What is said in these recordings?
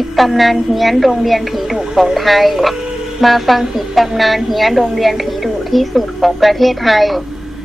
สิบตำนานเฮียนโรงเรียนผีดุของไทย มาฟังสิบตำนานเฮียนโรงเรียนผีดุที่สุดของประเทศไทย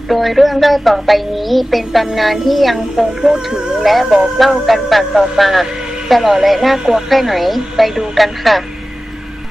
โดยเรื่องเล่าต่อไปนี้เป็นตำนานที่ยังคงพูดถึงและบอกเล่ากันปากต่อปากจะหล่อและน่ากลัวแค่ไหนไปดูกันค่ะ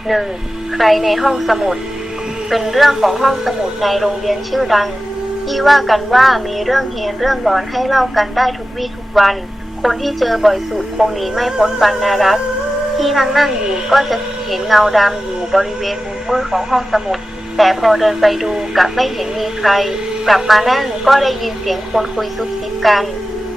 1. ใครในห้องสมุด เป็นเรื่องของห้องสมุดในโรงเรียนชื่อดัง ที่ว่ากันว่ามีเรื่องเฮียนเรื่องร้อนให้เล่ากันได้ทุกวี่ทุกวัน คนที่เจอบ่อยสุดคงหนีไม่พ้นบรรณารักษ์ ที่นั่งนั่งอยู่ก็จะเห็นเงาดำอยู่บริเวณมุมมืดของห้องสมุด แต่พอเดินไปดูกลับไม่เห็นมีใคร กลับมานั่งก็ได้ยินเสียงคนคุยซุบซิบกัน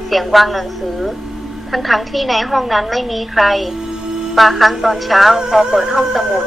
เสียงวางหนังสือ ทั้งๆที่ในห้องนั้นไม่มีใครบางครั้งตอนเช้าพอเปิดห้องสมุด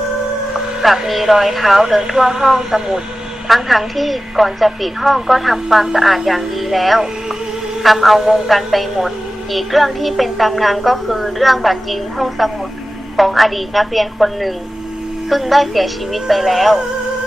กลับมีรอยเท้าเดินทั่วห้องสมุด ทั้งๆทที่ก่อนจะปิดห้องก็ทำความสะอาดอย่างดีแล้วทำเอางงกันไปหมด อีกเรื่องที่เป็นตำนานก็คือเรื่องบัตรยืมห้องสมุดของอดีตนักเรียนคนหนึ่ง ซึ่งได้เสียชีวิตไปแล้ว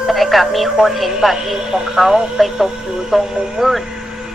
แต่กลับมีคนเห็นบัตรยืมของเขาไปตกอยู่ตรงมุมมืด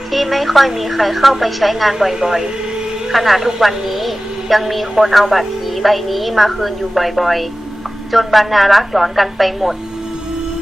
ที่ไม่ค่อยมีใครเข้าไปใช้งานบ่อยๆ ขณะทุกวันนี้ยังมีคนเอาบัตรผีใบนี้มาคืนอยู่บ่อยๆ จนบรรณารักษ์หลอนกันไปหมด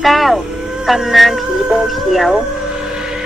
9. ตำนานผีโบเขียว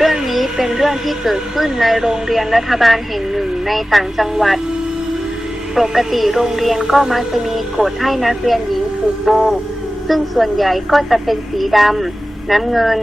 เรื่องนี้เป็นเรื่องที่เกิดขึ้นในโรงเรียนรัฐบาลแห่งหนึ่งในต่างจังหวัด ปกติโรงเรียนก็มักจะมีกฎให้นักเรียนหญิงผูกโบ ซึ่งส่วนใหญ่ก็จะเป็นสีดำน้ำเงิน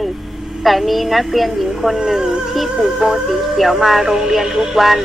แต่มีนักเรียนหญิงคนหนึ่งที่ผูกโบสีเขียวมาโรงเรียนทุกวัน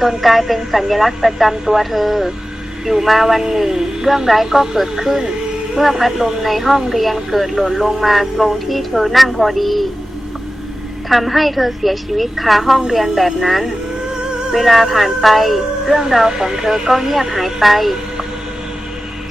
จนกลายเป็นสัญลักษณ์ประจำตัวเธอ อยู่มาวันหนึ่ง เรื่องร้ายก็เกิดขึ้น เมื่อพัดลมในห้องเรียนเกิดหล่นลงมาตรงที่เธอนั่งพอดี ทำให้เธอเสียชีวิตคาห้องเรียนแบบนั้น เวลาผ่านไป เรื่องราวของเธอก็เงียบหายไป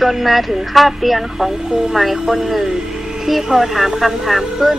จนมาถึงคาบเรียนของครูใหม่คนหนึ่ง ที่พอถามคำถามขึ้น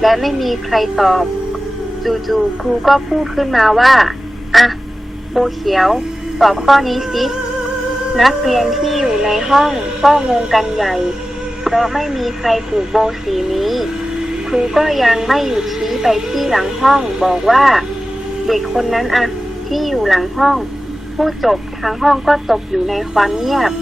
และไม่มีใครตอบ จู่ๆครูก็พูดขึ้นมาว่า อะโบเขียว ตอบข้อนี้สิ นักเรียนที่อยู่ในห้องก็งงกันใหญ่ เพราะไม่มีใครผูกโบสีนี้ รูก็ยังไม่หยุดชี้ไปที่หลังห้องบอกว่า เด็กคนนั้นอะที่อยู่หลังห้อง ผู้จบทางห้องก็ตกอยู่ในความเงียบ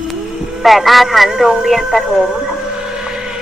แปดอาถรรพ์โรงเรียนประถม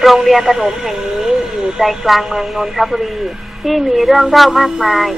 โรงเรียนประถมแห่งนี้อยู่ใจกลางเมืองนนทบุรี ที่มีเรื่องเล่ามากมาย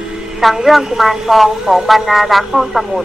ทั้งเรื่องกุมารทองของบรรณารักษ์ห้องสมุด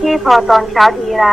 ที่พอตอนเช้าทีไร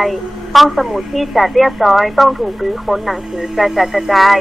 ห้องสมุดที่จัดเรียบร้อยต้องถูกรื้อค้นหนังสือกระจัดกระจาย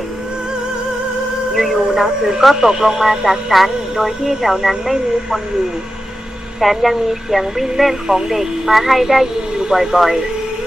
อยู่ๆหนังสือก็ตกลงมาจากชั้น โดยที่แถวนั้นไม่มีคนอยู่แถมยังมีเสียงวิ่งเล่นของเด็กมาให้ได้ยินอยู่บ่อย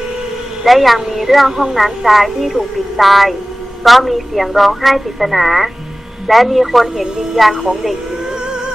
ๆ และยังมีเรื่องห้องน้ำชายที่ถูกปิดตายเพราะมีเสียงร้องไห้ปริศนา และมีคนเห็นวิญญาณของเด็กหญิง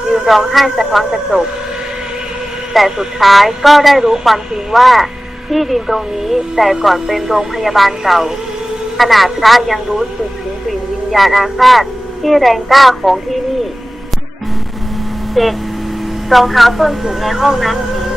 ยืนร้องไห้สะท้อนกระจก แต่สุดท้ายก็ได้รู้ความจริงว่าที่ดินตรงนี้แต่ก่อนเป็นโรงพยาบาลเก่า ขนาดพระยังรู้สึกถึงกลิ่นวิญญาณอาฆาต ที่แรงกล้าของที่นี่ 7. รองเท้าส้นสูงในห้องน้ำหญิง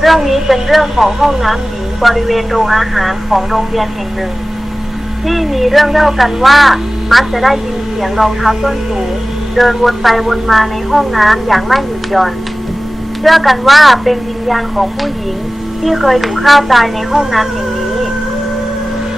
เรื่องนี้เป็นเรื่องของห้องน้ำหญิงบริเวณโรงอาหารของโรงเรียนแห่งหนึ่ง ที่มีเรื่องเล่ากันว่ามักจะได้ยินเสียงรองเท้าส้นสูง เดินวนไปวนมาในห้องน้ำอย่างไม่หยุดหย่อนเชื่อกันว่าเป็นวิญญาณของผู้หญิงที่เคยถูกฆ่าตายในห้องน้ำแห่งนี้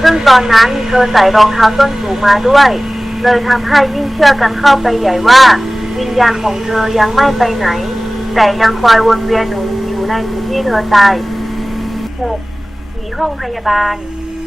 ซึ่งตอนนั้นเธอใส่รองเท้าส้นสูงมาด้วย เลยทำให้ยิ่งเชื่อกันเข้าไปใหญ่ว่า วิญญาณของเธอยังไม่ไปไหน แต่ยังคอยวนเวียนหนุนอยู่ในจุดที่เธอตาย 6. หนีห้องพยาบาล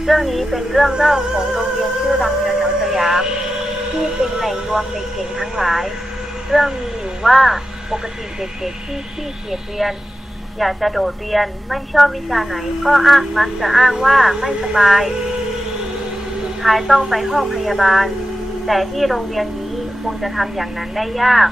เรื่องนี้เป็นเรื่องเล่าของโรงเรียนชื่อดังแถวสยาม ที่เป็นแหล่งรวมเด็กเก่งทั้งหลาย เรื่องมีอยู่ว่าปกติเด็กๆที่ขี้เกียจเรียน อยากจะโดดเรียนไม่ชอบวิชาไหนก็อ้างมักจะอ้างว่าไม่สบาย สุดท้ายต้องไปห้องพยาบาล แต่ที่โรงเรียนนี้คงจะทำอย่างนั้นได้ยาก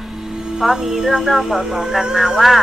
เพราะมีเรื่องเล่าต่อๆกันมาว่า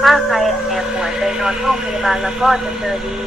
ถ้าใครแอบป่วยไปนอนห้องพยาบาลแล้วก็จะเจอดี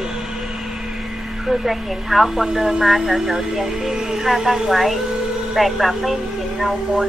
คือจะเห็นเท้าคนเดินมาแถวๆเตียงที่มีผ้ากั้นไว้ แต่กลับไม่เห็นเงาคน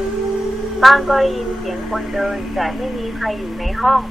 บ้างก็ได้ยินเสียงคนเดิน แต่ไม่มีใครอยู่ในห้อง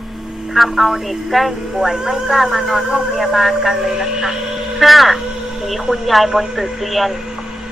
ทำเอาเด็กใกล้ป่วยไม่กล้ามานอนห้องพยาบาลกันเลยล่ะค่ะ 5. หนีคุณยายบนตึกเรียน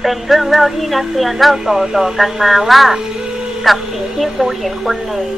เป็นเรื่องเล่าที่นักเรียนเล่าต่อๆกันมาว่า กับสิ่งที่ครูเห็นคนหนึ่ง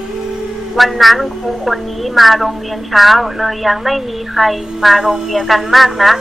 วันนั้นครูคนนี้มาโรงเรียนเช้าเลยยังไม่มีใครมาโรงเรียนกันมากนะ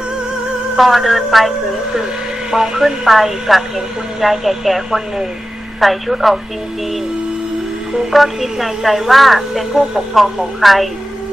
พอเดินไปถึงตึกมองขึ้นไปกับเห็นคุณยายแก่ๆคนหนึ่ง ใส่ชุดออกจีนๆครูก็คิดในใจว่าเป็นผู้ปกครองของใคร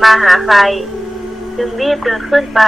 มาหาใคร จึงรีบเดินขึ้นไป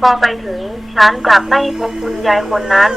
พอไปถึงชั้นกลับไม่พบคุณยายคนนั้น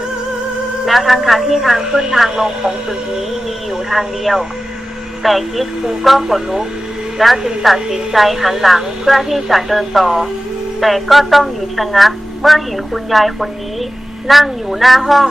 แล้วทางทางที่ทางขึ้นทางลงของตึกนี้มีอยู่ทางเดียว แต่คิดครูก็ขนลุก แล้วจึงตัดสินใจหันหลังเพื่อที่จะเดินต่อ แต่ก็ต้องหยุดชะงักเมื่อเห็นคุณยายคนนี้ นั่งอยู่หน้าห้อง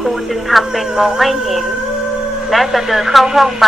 ครูจึงทำเป็นมองไม่เห็น และจะเดินเข้าห้องไป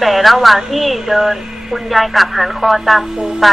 แต่ระหว่างที่เดินคุณยายกลับหันคอตามครูไป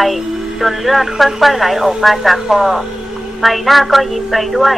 จนเลือดค่อยๆไหลออกมาจากคอ ใบหน้าก็ยิ้มไปด้วย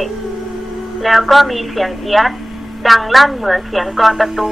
แล้วก็มีเสียงเอียดดังลั่นเหมือนเสียงกรประตู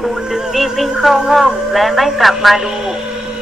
ครูจึงรีบวิ่งเข้าห้องและไม่กลับมาดู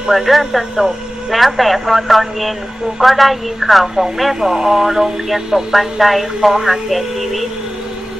เหมือนเรื่องจะจบ แล้วแต่พอตอนเย็นครูก็ได้ยินข่าวของแม่ผออโรงเรียนตกบันไดคอหักเสียชีวิต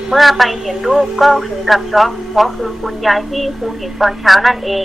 เมื่อไปเห็นรูปก็ถึงกับช็อกเพราะคือคุณยายที่ครูเห็นตอนเช้านั่นเอง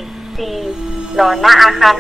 4. หลอนหน้าอาคาร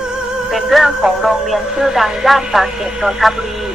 6เป็นเรื่องของโรงเรียนชื่อดังย่านปากเกร็ดนนทบุรี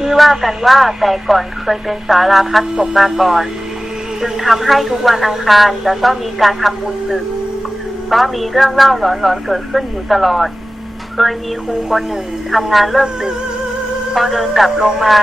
ที่ว่ากันว่าแต่ก่อนเคยเป็นศาลาพักศพมาก่อน จึงทำให้ทุกวันอังคารจะต้องมีการทำบุญศึกเพราะมีเรื่องเล่าหลอนๆเกิดขึ้นอยู่ตลอด เคยมีครูคนหนึ่งทำงานเลิกดึกพอเดินกลับลงมา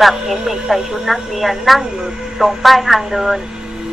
กลับเห็นเด็กใส่ชุดนักเรียนนั่งอยู่ตรงป้ายทางเดิน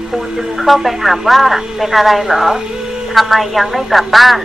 ครูจึงเข้าไปถามว่าเป็นอะไรเหรอทำไมยังไม่กลับบ้าน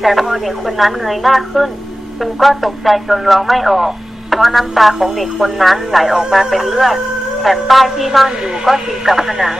แต่พอเด็กคนนั้นเงยหน้าขึ้นครูก็ตกใจจนร้องไม่ออก เพราะน้ำตาของเด็กคนนั้นไหลออกมาเป็นเลือดแถมป้ายที่นั่งอยู่ก็ติดกับผนัง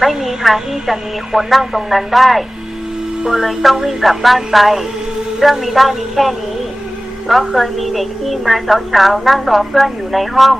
ไม่มีทางที่จะมีคนนั่งตรงนั้นได้ครูเลยต้องวิ่งกลับบ้านไป เรื่องนี้ได้มีแค่นี้ เพราะเคยมีเด็กที่มาเช้าๆนั่งรอเพื่อนอยู่ในห้อง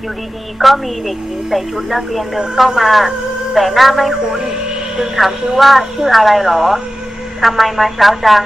อยู่ดีๆ ก็มีเด็กหญิงใส่ชุดนักเรียนเดินเข้ามา แต่หน้าไม่คุ้น จึงถามชื่อว่าชื่ออะไรหรอทำไมมาเช้าจัง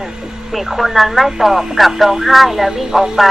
เด็กคนนั้นไม่ตอบกลับร้องไห้แล้ววิ่งออกไป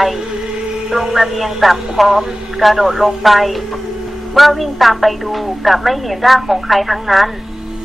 ลงระเบียงกลับพร้อม กระโดดลงไป เมื่อวิ่งตามไปดูกลับไม่เห็นร่างของใครทั้งนั้น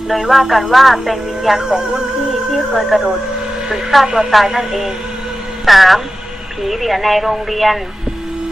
เลยว่ากันว่าเป็นวิญญาณของรุ่นพี่ที่เคยกระโดดตึกฆ่าตัวตายนั่นเอง 3. ผีเหรียญในโรงเรียน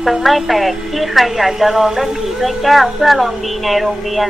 คงไม่แปลกที่ใครอยากจะลองเล่นผีด้วยแก้วเพื่อลองดีในโรงเรียน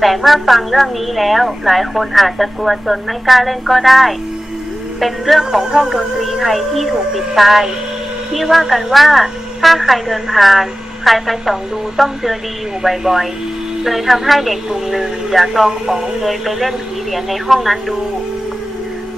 แต่เมื่อฟังเรื่องนี้แล้ว หลายคนอาจจะกลัวจนไม่กล้าเล่นก็ได้ เป็นเรื่องของห้องดนตรีไทยที่ถูกปิดตาย ที่ว่ากันว่า ถ้าใครเดินผ่าน ใครไปส่องดูต้องเจอดีอยู่บ่อยๆ เลยทำให้เด็กกลุ่มหนึ่งอยากลองของเลยไปเล่นผีเหรียญในห้องนั้นดู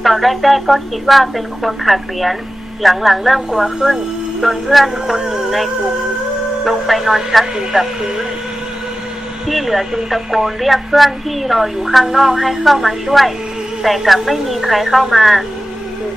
ตอนแรกๆก็คิดว่าเป็นคนขาดเหรียญ หลังๆเริ่มกลัวขึ้นจนเพื่อนคนหนึ่งในกลุ่ม ลงไปนอนชักอยู่กับพื้น ที่เหลือจึงตะโกนเรียกเพื่อนที่รออยู่ข้างนอกให้เข้ามาช่วย แต่กลับไม่มีใครเข้ามา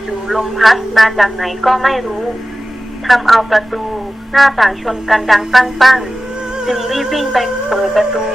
จู่ๆลมพัดมาจากไหนก็ไม่รู้ ทำเอาประตูหน้าต่างชนกันดังปั้งๆ จึงรีบวิ่งไปเปิดประตู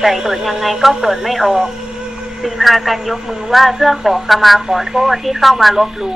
แต่เปิดยังไงก็เปิดไม่ออก จึงพากันยกมือว่าเพื่อขอขมาขอโทษที่เข้ามาลบลู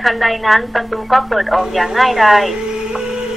ทันใดนั้นประตูก็เปิดออกอย่างง่ายดาย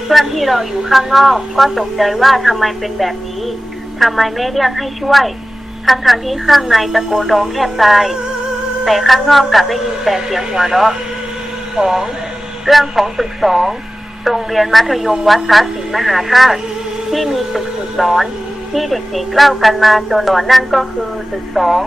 เพื่อนที่เราอยู่ข้างนอกก็ตกใจว่าทำไมเป็นแบบนี้ทำไมไม่เรียกให้ช่วย ทั้งทางที่ข้างในตะโกนร้องแทบตาย แต่ข้างนอกกลับได้ยินแต่เสียงหัวเราะของ เรื่องของตึกสองโรงเรียนมัธยมวัดพระศรีมหาธาตุที่มีตึกสุดร้อน ที่เด็กๆเล่ากันมาจนหลอนนั่นก็คือตึกสอง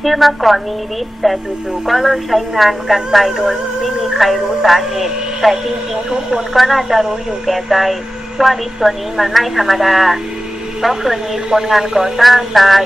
ที่เมื่อก่อนมีลิฟต์แต่จู่ๆก็เลิกใช้งานกันไปโดยไม่มีใครรู้สาเหตุ แต่จริงๆ ทุกคนก็น่าจะรู้อยู่แก่ใจ ว่าลิฟต์ตัวนี้มันไม่ธรรมดาเพราะเคยมีคนงานก่อสร้างตาย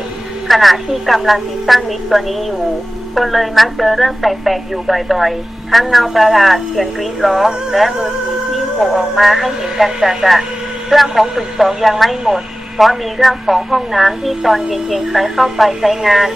ขณะที่กำลังติดตั้งลิฟต์ตัวนี้อยู่ คนเลยมักเจอเรื่องแปลกๆอยู่บ่อยๆ ทั้งเงาประหลาดเสียงกรีดร้อง และมือผีที่โผล่ออกมาให้เห็นกันจะๆเรื่องของตึกสองยังไม่หมด เพราะมีเรื่องของห้องน้ำที่ตอนเย็นๆใครเข้าไปใช้งาน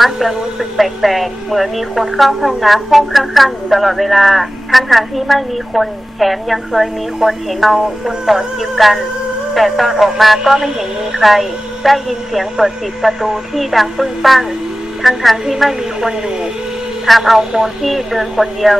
มักจะรู้สึกแปลกๆ เหมือนมีคนเข้าห้องน้ำห้องข้างๆอยู่ตลอดเวลา ทั้งทางๆที่ไม่มีคนแถมยังเคยมีคนเห็นเงาคนต่อคิวกันแต่ตอนออกมาก็ไม่เห็นมีใคร ได้ยินเสียงเปิดปิดประตูที่ดังปึ้งปั้ง ทั้งๆที่ไม่มีคนอยู่ทำเอาคนที่เดินคนเดียว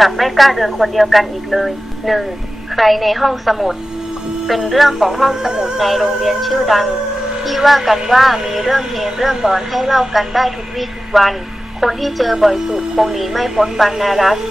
กับไม่กล้าเดินคนเดียวกันอีกเลยหนึ่งใครในห้องสมุด เป็นเรื่องของห้องสมุดในโรงเรียนชื่อดัง ที่ว่ากันว่ามีเรื่องเฮนเรื่องหลอนให้เล่ากันได้ทุกวี่ทุกวัน คนที่เจอบ่อยสุดคงหนีไม่พ้นปันนารัตน์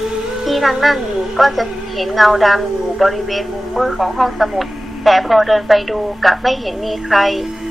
ที่นั่งนั่งอยู่ก็จะเห็นเงาดำอยู่บริเวณมุมมืดของห้องสมุด แต่พอเดินไปดูกลับไม่เห็นมีใคร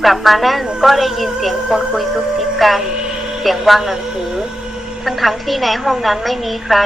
กลับมานั่งก็ได้ยินเสียงคนคุยซุบซิบกัน สียงวางหนังสือ ทั้งๆที่ในห้องนั้นไม่มีใคร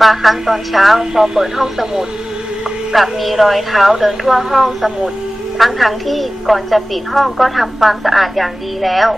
บางครั้งตอนเช้าพอเปิดห้องสมุด กลับมีรอยเท้าเดินทั่วห้องสมุด ทั้งๆที่ก่อนจะปิดห้องก็ทำความสะอาดอย่างดีแล้ว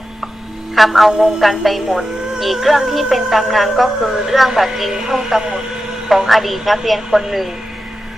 ทำเอางงกันไปหมด อีกเรื่องที่เป็นตำนานก็คือเรื่องบัตรยิงห้องสมุดของอดีตนักเรียนคนหนึ่ง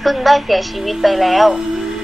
ซึ่งได้เสียชีวิตไปแล้ว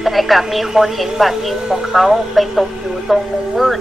แต่กลับมีคนเห็นบัตรยิงของเขาไปตกอยู่ตรงมุมมืด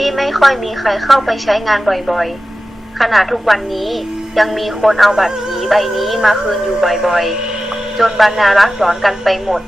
ที่ไม่ค่อยมีใครเข้าไปใช้งานบ่อยๆ ขณะทุกวันนี้ยังมีคนเอาบัตรผีใบนี้มาคืนอยู่บ่อยๆ จนบรรณารักษ์หลอนกันไปหมด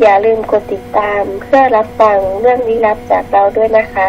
อย่าลืมกดติดตามเพื่อรับฟังเรื่องลี้ลับจากเราด้วยนะคะ